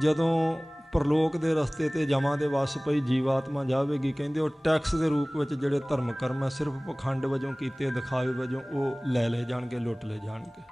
ਜਦੋਂ ਪ੍ਰਲੋਕ ਦੇ ਰਸਤੇ ਤੇ ਜਮਾਂ ਦੇ ਵਸ ਪਈ ਜੀਵਾਤਮਾ ਜਾਵੇਗੀ, ਕਹਿੰਦੇ ਉਹ ਟੈਕਸ ਦੇ ਰੂਪ ਵਿੱਚ ਜਿਹੜੇ ਧਰਮ ਕਰਮ ਹੈ ਸਿਰਫ ਪਖੰਡ ਵਜੋਂ ਕੀਤੇ, ਦਿਖਾਵੇ ਵਜੋਂ ਉਹ ਲੈ ਲਏ ਜਾਣਗੇ, ਲੁੱਟ ਲਏ ਜਾਣਗੇ।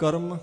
ਕਰਮ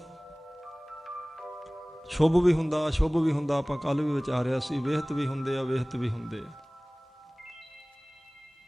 ਸ਼ੁਭ ਵੀ ਹੁੰਦਾ, ਅਸ਼ੁਭ ਵੀ ਹੁੰਦਾ, ਆਪਾਂ ਕੱਲ ਵੀ ਵਿਚਾਰਿਆ ਸੀ ਵਿਹਤ ਵੀ ਹੁੰਦੇ ਆ ਵੇਹਤ ਵੀ ਹੁੰਦੇ ਆ।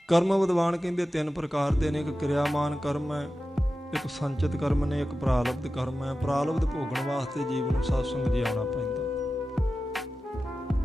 ਕਰਮ ਵਿਦਵਾਨ ਕਹਿੰਦੇ ਤਿੰਨ ਪ੍ਰਕਾਰ ਦੇ ਨੇ, ਇੱਕ ਕਿਰਿਆਮਾਨ ਕਰਮ ਹੈ ਇੱਕ ਸੰਚਿਤ ਕਰਮ ਨੇ, ਇੱਕ ਪ੍ਰਾਲਬਧ ਕਰਮ ਹੈ। ਪ੍ਰਾਲਬਧ ਭੋਗਣ ਵਾਸਤੇ ਜੀਵ ਨੂੰ ਸਤਸੰਗ ਜੀ ਆਉਣਾ ਪੈਂਦਾ।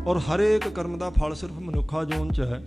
ਔਰ ਹਰੇਕ ਕਰਮ ਦਾ ਫਲ ਸਿਰਫ ਮਨੁੱਖਾ ਜੋਨ ਚ ਹੈ।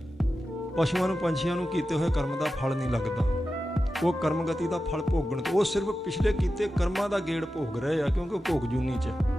ਪਸ਼ੂਆਂ ਨੂੰ, ਪੰਛੀਆਂ ਨੂੰ ਕੀਤੇ ਹੋਏ ਕਰਮ ਦਾ ਫਲ ਨਹੀਂ ਲੱਗਦਾ। ਉਹ ਕਰਮ ਗਤੀ ਦਾ ਫਲ ਭੋਗਣ ਉਹ ਸਿਰਫ ਪਿਛਲੇ ਕੀਤੇ ਕਰਮਾਂ ਦਾ ਗੇੜ ਭੋਗ ਰਹੇ ਆ, ਕਿਉਂਕਿ ਉਹ ਭੋਗ ਜੂਨੀ ਚ ਹੈ।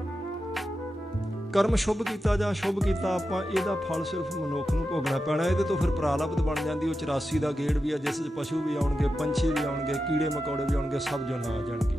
ਕਰਮ ਸ਼ੁਭ ਕੀਤਾ ਜਾਂ ਸ਼ੁਭ ਕੀਤਾ, ਆਪਾਂ ਇਹਦਾ ਫਲ ਸਿਰਫ ਮਨੁੱਖ ਨੂੰ ਭੋਗਣਾ ਪੈਣਾ, ਇਹਦੇ ਤੋਂ ਫਿਰ ਪ੍ਰਾਰਬਧ ਬਣ ਜਾਂਦੀ ਉਹ 84 ਦਾ ਗੇੜ ਵੀ ਆ, ਜਿਸ ਵਿੱਚ ਪਸ਼ੂ ਵੀ ਆਉਣਗੇ, ਪੰਛੀ ਵੀ ਆਉਣਗੇ, ਕੀੜੇ ਮਕੌੜੇ ਵੀ ਆਉਣਗੇ, ਸਭ ਜੋ ਨਾ ਆ ਜਾਣਗੇ।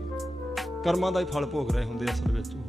ਕਰਮਾਂ ਦਾ ਹੀ ਫਲ ਭੋਗ ਰਹੇ ਹੁੰਦੇ ਅਸਲ ਵਿੱਚ ਉਹ।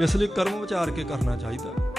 ਇਸ ਲਈ ਕਰਮ ਵਿਚਾਰ ਕੇ ਕਰਨਾ ਚਾਹੀਦਾ।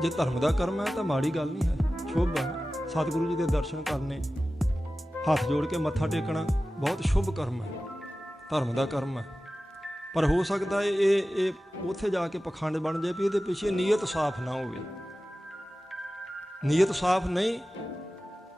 ਜੇ ਧਰਮ ਦਾ ਕਰਮ ਹੈ ਤਾਂ ਮਾੜੀ ਗੱਲ ਨਹੀਂ ਹੈ, ਸ਼ੁਭ ਹੈ। ਸਤਿਗੁਰੂ ਜੀ ਦੇ ਦਰਸ਼ਨ ਕਰਨੇ, ਹੱਥ ਜੋੜ ਕੇ ਮੱਥਾ ਟੇਕਣਾ, ਬਹੁਤ ਸ਼ੁਭ ਕਰਮ ਹੈ। ਧਰਮ ਦਾ ਕਰਮ ਹੈ। ਪਰ ਹੋ ਸਕਦਾ ਹੈ ਇਹ ਇਹ ਉੱਥੇ ਜਾ ਕੇ ਪਖੰਡ ਬਣ ਜਾਏ ਵੀ ਇਹਦੇ ਪਿੱਛੇ ਨੀਅਤ ਸਾਫ਼ ਨਾ ਹੋਵੇ। ਨੀਅਤ ਸਾਫ਼ ਨਹੀਂ,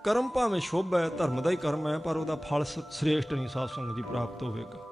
ਕਰਮ ਭਾਵੇਂ ਸ਼ੁਭ ਹੈ, ਧਰਮ ਦਾ ਹੀ ਕਰਮ ਹੈ, ਪਰ ਉਹਦਾ ਫਲ ਸ- ਸ੍ਰੇਸ਼ਟ ਨਹੀਂ ਸਾਧ ਸੰਗਤ ਜੀ ਪ੍ਰਾਪਤ ਹੋਵੇਗਾ।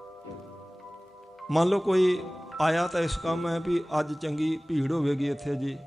ਮੰਨ ਲਓ ਕੋਈ ਆਇਆ ਤਾਂ ਇਸ ਕੰਮ ਹੈ ਵੀ ਅੱਜ ਚੰਗੀ ਭੀੜ ਹੋਵੇਗੀ ਇੱਥੇ ਜੀ,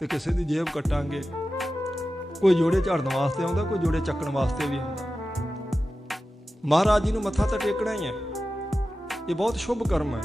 ਤੇ ਕਿਸੇ ਦੀ ਜੇਬ ਕੱਟਾਂਗੇ। ਕੋਈ ਜੋੜੇ ਝਾੜਨ ਵਾਸਤੇ ਆਉਂਦਾ, ਕੋਈ ਜੋੜੇ ਚੱਕਣ ਵਾਸਤੇ ਵੀ ਆਉਂਦਾ। ਮਹਾਰਾਜ ਜੀ ਨੂੰ ਮੱਥਾ ਤਾਂ ਟੇਕਣਾ ਹੀ ਹੈ। ਇਹ ਬਹੁਤ ਸ਼ੁਭ ਕਰਮ ਹੈ।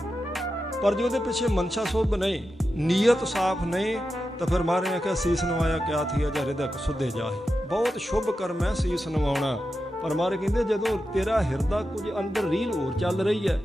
ਪਰ ਜੇ ਉਹਦੇ ਪਿੱਛੇ ਮਨਸ਼ਾ ਸ਼ੁਭ ਨਹੀਂ, ਨੀਅਤ ਸਾਫ਼ ਨਹੀਂ, ਤਾਂ ਫਿਰ ਮਹਾਰਾਜ ਨੇ ਕਿਹਾ, ਸੀਸ ਨਵਾਇਆ ਕਿਆ ਥੀਆ ਜਾਂ ਹਿਰਦਕ ਸੁਧੇ ਜਾਏ ਬਹੁਤ ਸ਼ੁਭ ਕਰਮ ਹੈ ਸੀਸ ਨਵਾਉਣਾ। ਪਰ ਮਹਾਰਾਜ ਕਹਿੰਦੇ, ਜਦੋਂ ਤੇਰਾ ਹਿਰਦਾ ਕੁਝ ਅੰਦਰ ਰੀਲ ਹੋਰ ਚੱਲ ਰਹੀ ਹੈ,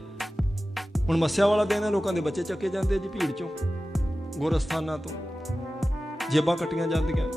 ਹੁਣ ਮੱਸਿਆ ਵਾਲਾ ਦਿਨ ਹੈ, ਲੋਕਾਂ ਦੇ ਬੱਚੇ ਚੱਕੇ ਜਾਂਦੇ ਜੀ ਭੀੜ ਚੋਂ, ਗੁਰਸਥਾਨਾਂ ਤੋਂ। ਜੇਬਾਂ ਕੱਟੀਆਂ ਜਾਂਦੀਆਂ।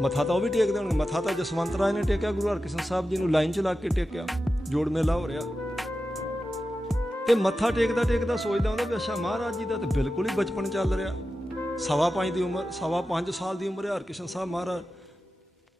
ਮੱਥਾ ਤਾਂ ਉਹ ਵੀ ਟੇਕਦੇ ਹੁਣ, ਮੱਥਾ ਤਾਂ ਜਸਵੰਤ ਰਾਏ ਨੇ ਟੇਕਿਆ, ਗੁਰੂ ਹਰਕ੍ਰਿਸ਼ਨ ਸਾਹਿਬ ਜੀ ਨੂੰ ਲਾਈਨ ਚ ਲਾ ਕੇ ਟੇਕਿਆ। ਜੋੜ ਮੇਲਾ ਹੋ ਰਿਹਾ। ਤੇ ਮੱਥਾ ਟੇਕਦਾ ਟੇਕਦਾ ਸੋਚਦਾ ਹੁੰਦਾ ਵੀ ਅੱਛਾ ਮਹਾਰਾਜ ਜੀ ਦਾ ਤੇ ਬਿਲਕੁਲ ਹੀ ਬਚਪਨ ਚੱਲ ਰਿਹਾ। ਸਵਾ ਪੰਜ ਦੀ ਉਮਰ, ਸਵਾ ਪੰਜ ਸਾਲ ਦੀ ਉਮਰ ਹੈ ਹਰਕ੍ਰਿਸ਼ਨ ਸਾਹਿਬ ਮਹਾਰਾਜ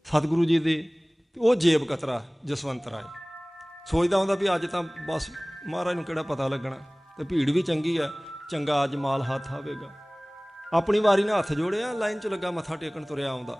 ਸਤਿਗੁਰੂ ਜੀ ਦੇ ਉਹ ਜੇਬ ਕਤਰਾ, ਜਸਵੰਤ ਰਾਏ। ਸੋਚਦਾ ਹੁੰਦਾ ਵੀ ਅੱਜ ਤਾਂ ਬਸ ਮਹਾਰਾਜ ਨੂੰ ਕਿਹੜਾ ਪਤਾ ਲੱਗਣਾ, ਤੇ ਭੀੜ ਵੀ ਚੰਗੀ ਆ, ਚੰਗਾ ਅੱਜ ਮਾਲ ਹੱਥ ਆਵੇਗਾ। ਆਪਣੀ ਵਾਰੀ ਨਾਲ ਹੱਥ ਜੋੜਿਆ, ਲਾਈਨ 'ਚ ਲੱਗਾ ਮੱਥਾ ਟੇਕਣ ਤੁਰਿਆ ਆਉਂਦਾ।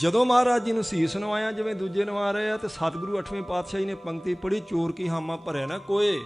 ਜਦੋਂ ਮਹਾਰਾਜ ਜੀ ਨੂੰ ਸੀਸ ਨਵਾਇਆ, ਜਿਵੇਂ ਦੂਜੇ ਨਵਾ ਰਹੇ ਆ, ਤੇ ਸਤਿਗੁਰੂ 8ਵੇਂ ਜੀ ਨੇ ਪੰਕਤੀ ਪੜ੍ਹੀ, ਚੋਰ ਕੀ ਹਾਮਾ ਭਰਿਆ ਨਾ, ਕੋਏ।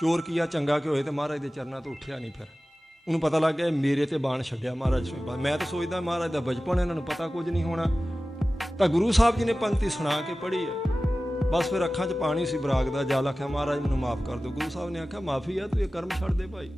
ਚੋਰ ਕੀਆ ਚੰਗਾ ਕਿ ਹੋਏ ਤੇ ਮਹਾਰਾਜ ਦੇ ਚਰਨਾਂ ਤੋਂ ਉੱਠਿਆ ਨਹੀਂ ਫਿਰ? ਉਹਨੂੰ ਪਤਾ ਲੱਗ ਗਿਆ ਮੇਰੇ ਤੇ ਬਾਣ ਛੱਡਿਆ ਮਹਾਰਾਜ ਸੋਈ ਮੈਂ ਤਾਂ ਸੋਚਦਾ ਮਹਾਰਾਜ ਦਾ ਬਚਪਨ ਇਹਨਾਂ ਨੂੰ ਪਤਾ ਕੁਝ ਨਹੀਂ ਹੋਣਾ। ਤਾਂ ਗੁਰੂ ਸਾਹਿਬ ਜੀ ਨੇ ਪੰਕਤੀ ਸੁਣਾ ਕੇ ਪੜ੍ਹੀ ਹੈ ਬਸ ਫਿਰ ਅੱਖਾਂ 'ਚ ਪਾਣੀ ਸੀ ਬਰਾਗ ਦਾ। ਜਲ ਆਖਿਆ, ਮਹਾਰਾਜ, ਮੈਨੂੰ ਮਾਫ ਕਰ ਦਿਓ। ਗੁਰੂ ਸਾਹਿਬ ਨੇ ਆਖਿਆ, ਮਾਫੀ ਆ, ਤੂੰ ਇਹ ਕਰਮ ਛੱਡ ਦੇ ਭਾਈ।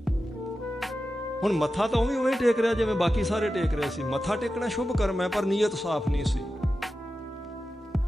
ਹੁਣ ਮੱਥਾ ਤਾਂ ਉਵੇਂ ਉਵੇਂ ਟੇਕ ਰਿਹਾ, ਜਿਵੇਂ ਬਾਕੀ ਸਾਰੇ ਟੇਕ ਰਹੇ ਸੀ। ਮੱਥਾ ਟੇਕਣਾ ਸ਼ੁਭ ਕਰਮ ਹੈ, ਪਰ ਨੀਅਤ ਸਾਫ਼ ਨਹੀਂ ਸੀ।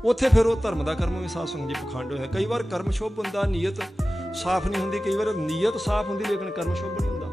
ਉੱਥੇ ਫਿਰ ਉਹ ਧਰਮ ਦਾ ਕਰਮ ਵੀ ਸਾਧ ਸੰਗਤ ਜੀ ਪਖੰਡ ਹੋਇਆ। ਕਈ ਵਾਰ ਕਰਮ ਸ਼ੁਭ ਹੁੰਦਾ, ਨੀਅਤ ਸਾਫ਼ ਨਹੀਂ ਹੁੰਦੀ, ਕਈ ਵਾਰ ਨੀਅਤ ਸਾਫ਼ ਹੁੰਦੀ, ਲੇਕਿਨ ਕਰਮ ਸ਼ੁਭ ਨਹੀਂ ਹੁੰਦਾ।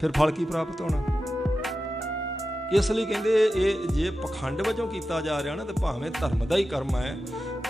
ਫਿਰ ਫਲ ਕੀ ਪ੍ਰਾਪਤ ਹੋਣਾ? ਇਸ ਲਈ ਕਹਿੰਦੇ ਇਹ ਜੇ ਪਖੰਡ ਵਜੋਂ ਕੀਤਾ ਜਾ ਰਿਹਾ ਨਾ, ਤੇ ਭਾਵੇਂ ਧਰਮ ਦਾ ਹੀ ਕਰਮ ਹੈ,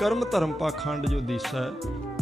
ਕਰਮ ਧਰਮ ਪਖੰਡ ਜੋ ਦਿਸਾ ਹੈ,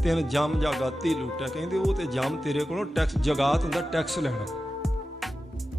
ਤਿੰਨ ਜਮ ਜਗਾਤੀ ਲੂਟਾ। ਕਹਿੰਦੇ ਉਹ ਤੇ ਜਮ ਤੇਰੇ ਕੋਲੋਂ ਟੈਕਸ ਜਗਾਤ ਹੁੰਦਾ ਟੈਕਸ ਲੈਣਾ।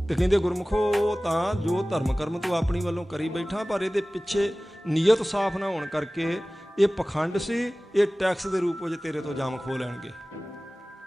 ਤੇ ਕਹਿੰਦੇ ਗੁਰਮਖੋ ਉਹ ਤਾਂ ਜੋ ਧਰਮ ਕਰਮ ਤੂੰ ਆਪਣੀ ਵੱਲੋਂ ਕਰੀ ਬੈਠਾ, ਪਰ ਇਹਦੇ ਪਿੱਛੇ ਨੀਅਤ ਸਾਫ਼ ਨਾ ਹੋਣ ਕਰਕੇ ਇਹ ਪਖੰਡ ਸੀ, ਇਹ ਟੈਕਸ ਦੇ ਰੂਪ ਵਿੱਚ ਤੇਰੇ ਤੋਂ ਜਾਮ ਖੋ ਲੈਣਗੇ।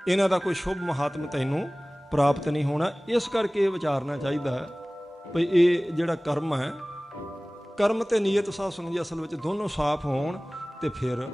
ਇਹਨਾਂ ਦਾ ਕੋਈ ਸ਼ੁਭ ਮਹਾਤਮ ਤੈਨੂੰ ਪ੍ਰਾਪਤ ਨਹੀਂ ਹੋਣਾ। ਇਸ ਕਰਕੇ ਇਹ ਵਿਚਾਰਨਾ ਚਾਹੀਦਾ ਹੈ ਭਈ ਇਹ ਜਿਹੜਾ ਕਰਮ ਹੈ, ਕਰਮ ਤੇ ਨੀਅਤ ਸਾਧ ਸੰਗਤ ਜੀ ਅਸਲ ਵਿੱਚ ਦੋਨੋਂ ਸਾਫ਼ ਹੋਣ ਤੇ ਫਿਰ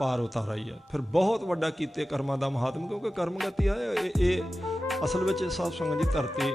ਪਾਰ ਉਤਾਰਾ ਹੀ ਹੈ। ਫਿਰ ਬਹੁਤ ਵੱਡਾ ਕੀਤੇ ਕਰਮਾਂ ਦਾ ਮਹਾਤਮ, ਕਿਉਂਕਿ ਕਰਮ ਗਤੀ ਹੈ, ਇਹ ਇਹ ਅਸਲ ਵਿੱਚ ਸਾਧ ਸੰਗਤ ਦੀ ਧਰਤੀ,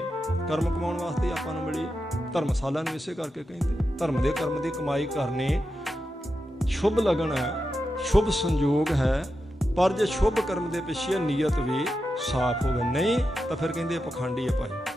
ਕਰਮ ਕਮਾਉਣ ਵਾਸਤੇ ਆਪਾਂ ਨੂੰ ਮਿਲੀ ਧਰਮਸ਼ਾਲਾ ਨੂੰ ਇਸੇ ਕਰਕੇ ਕਹਿੰਦੇ। ਧਰਮ ਦੇ ਕਰਮ ਦੀ ਕਮਾਈ ਕਰਨੇ ਸ਼ੁਭ ਲਗਨ ਹੈ, ਸ਼ੁਭ ਸੰਜੋਗ ਹੈ, ਪਰ ਜੇ ਸ਼ੁਭ ਕਰਮ ਦੇ ਪਿੱਛੇ ਨੀਅਤ ਵੀ ਸਾਫ਼ ਹੋਵੇ, ਨਹੀਂ ਤਾਂ ਫਿਰ ਕਹਿੰਦੇ ਇਹ ਪਖੰਡੀ ਹੈ ਭਾਈ।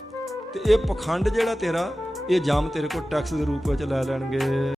ਤੇ ਇਹ ਪਖੰਡ ਜਿਹੜਾ ਤੇਰਾ, ਇਹ ਜਾਮ ਤੇਰੇ ਕੋਲ ਟੈਕਸ ਦੇ ਰੂਪ ਵਿੱਚ ਲੈ ਲੈਣਗੇ।